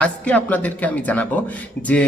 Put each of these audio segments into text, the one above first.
আজকে আপনাদেরকে আমি জানাব যে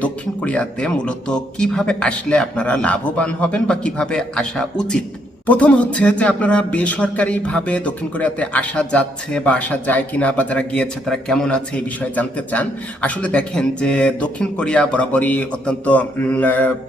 দক্ষিণ কোরিয়াতে মূলত কীভাবে আসলে আপনারা লাভবান হবেন বা কীভাবে আসা উচিত। প্রথম হচ্ছে যে আপনারা বেসরকারি ভাবে দক্ষিণ কোরিয়াতে আসা যাচ্ছে বা আসা যায় কিনা বা যারা গিয়েছে, তারা কেমন আছে এই বিষয়ে জানতে চান। আসলে দেখেন যে দক্ষিণ কোরিয়া বরাবরই অত্যন্ত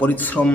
পরিশ্রম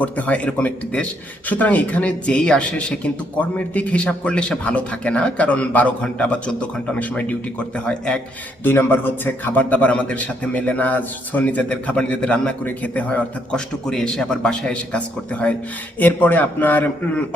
করতে হয় এরকম একটি দেশ। সুতরাং এখানে যেই আসে সে কিন্তু কর্মের দিক হিসাব করলে সে ভালো থাকে না, কারণ বারো ঘণ্টা বা চোদ্দ ঘণ্টা অনেক সময় ডিউটি করতে হয়। এক। দুই নম্বর হচ্ছে খাবার দাবার আমাদের সাথে মেলে না নিজেদের খাবার নিজেদের রান্না করে খেতে হয়, অর্থাৎ কষ্ট করে এসে আবার বাসায় এসে কাজ করতে হয়। এরপরে আপনার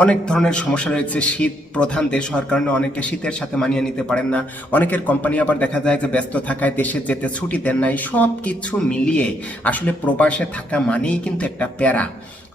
অনেক ধরনের সমস্যা রয়েছে। শীত প্রধান দেশ হওয়ার কারণে অনেকে শীতের সাথে মানিয়ে নিতে পারেন না। অনেকের কোম্পানি আবার দেখা যায় যে ব্যস্ত থাকায় দেশে যেতে ছুটি দেন নাই। সব কিছু মিলিয়ে আসলে প্রবাসে থাকা মানেই কিন্তু একটা প্যারা।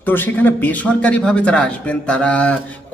তো সেখানে বেসরকারিভাবে যারা আসবেন, তারা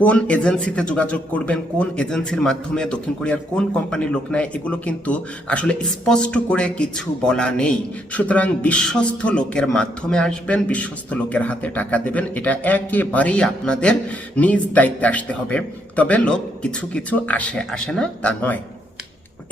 কোন এজেন্সিতে যোগাযোগ করবেন, কোন এজেন্সির মাধ্যমে দক্ষিণ কোরিয়ার কোন কোম্পানির লোক নেয়, এগুলো কিন্তু আসলে স্পষ্ট করে কিছু বলা নেই। সুতরাং বিশ্বস্ত লোকের মাধ্যমে আসবেন, বিশ্বস্ত লোকের হাতে টাকা দেবেন, এটা একেবারেই আপনাদের নিজ দায়িত্বে আসতে হবে। তবে লোক কিছু কিছু আসে আসে না, তা নয়।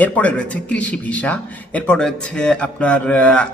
এরপরে রয়েছে কৃষি ভিসা, এরপর রয়েছে আপনার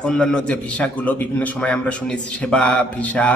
অন্যান্য যে ভিসাগুলো, বিভিন্ন সময় আমরা শুনি সেবা ভিসা,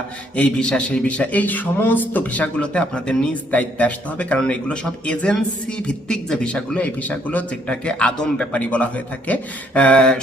এই ভিসা, সেই ভিসা, এই সমস্ত ভিসাগুলোতে আপনাদের নিজ দায়িত্বে আসতে হবে, কারণ এগুলো সব এজেন্সি ভিত্তিক যে ভিসাগুলো, এই ভিসাগুলো যেটাকে আদম ব্যাপারী বলা হয়ে থাকে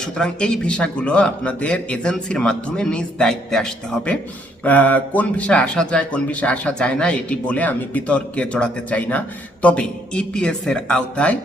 সুতরাং এই ভিসাগুলো আপনাদের এজেন্সির মাধ্যমে নিজ দায়িত্বে আসতে হবে। কোন ভিসা আসা যায়, কোন ভিসা আসা যায় না, এটি বলে আমি বিতর্কে জড়াতে চাই না। তবে ইপিএস এর আওতায়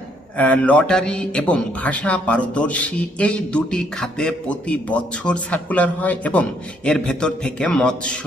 লটারি এবং ভাষা পারদর্শী এই দুটি খাতে প্রতি বছর সার্কুলার হয় এবং এর ভেতর থেকে মৎস্য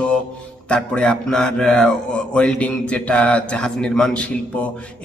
তারপরে আপনার ওয়েল্ডিং যেটা, জাহাজ নির্মাণ শিল্প,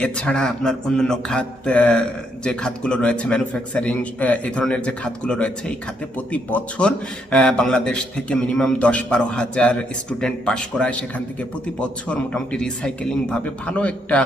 এছাড়া আপনার অন্যান্য খাত যে খাতগুলো রয়েছে ম্যানুফ্যাকচারিং এই ধরনের যে খাতগুলো রয়েছে, এই খাতে প্রতি বছর বাংলাদেশ থেকে মিনিমাম দশ বারো হাজার স্টুডেন্ট পাশ করায়। সেখান থেকে প্রতি বছর মোটামুটি রিসাইকেলিংভাবে ভালো একটা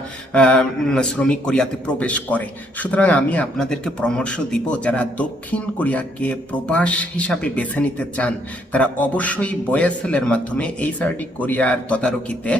শ্রমিক কোরিয়াতে প্রবেশ করে। সুতরাং আমি আপনাদেরকে পরামর্শ দিব, যারা দক্ষিণ কোরিয়াকে প্রবাস হিসাবে বেছে নিতে চান, তারা অবশ্যই বয়েসেলের মাধ্যমে এইচআরডি কোরিয়ার তদারকিতে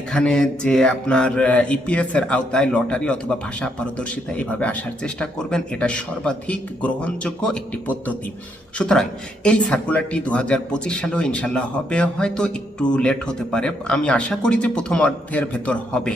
এখানে যে আপনার ইপিএস এর আওতায় লটারি অথবা ভাষা পারদর্শিতা এভাবে আসার চেষ্টা করবেন, এটা সর্বাধিক গ্রহণযোগ্য একটি পদ্ধতি। সুতরাং এই সার্কুলারটি দু হাজার পঁচিশ সালেও ইনশাল্লাহ হবে, হয়তো একটু লেট হতে পারে। আমি আশা করি যে প্রথম অর্ধের ভেতর হবে।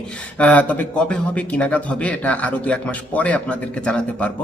তবে কবে হবে, কি নাগাদ হবে, এটা আরও দু এক মাস পরে আপনাদেরকে জানাতে পারব।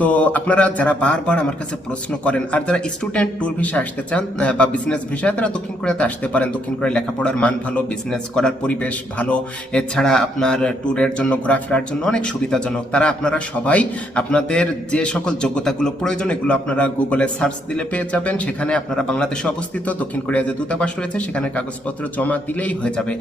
তো আপনারা যারা বারবার আমার কাছে প্রশ্ন করেন, আর যারা স্টুডেন্ট ট্যুর ভিসা আসতে চান বা বিজনেস ভিসা তারা দক্ষিণ কোরিয়াতে আসতে পারেন। দক্ষিণ কোরিয়ায় লেখাপড়ার মান ভালো বিজনেস করার পরিবেশ ভালো, এছাড়া আপনার ট্যুরের জন্য, ঘোরাফেরার জন্য অনেক সুবিধাজনক। তারা আপনারা সবাই আপনাদের যে সকল যোগ্যতাগুলো প্রয়োজন, এগুলো আপনারা গুগলে সার্চ দিলে পেয়ে যাবেন। সেখানে আপনারা বাংলাদেশে অবস্থিত, দক্ষিণ কোরিয়া যে দূতাবাস রয়েছে, সেখানে কাগজপত্র জমা দিলেই হয়ে যাবে।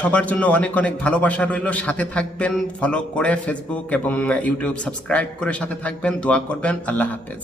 সবার জন্য অনেক অনেক ভালোবাসা রইল। সাথে থাকবেন ফলো করে ফেসবুক এবং ইউটিউব সাবস্ক্রাইব করে সাথে থাকবেন। দোয়া করবেন। আল্লাহ হাফেজ।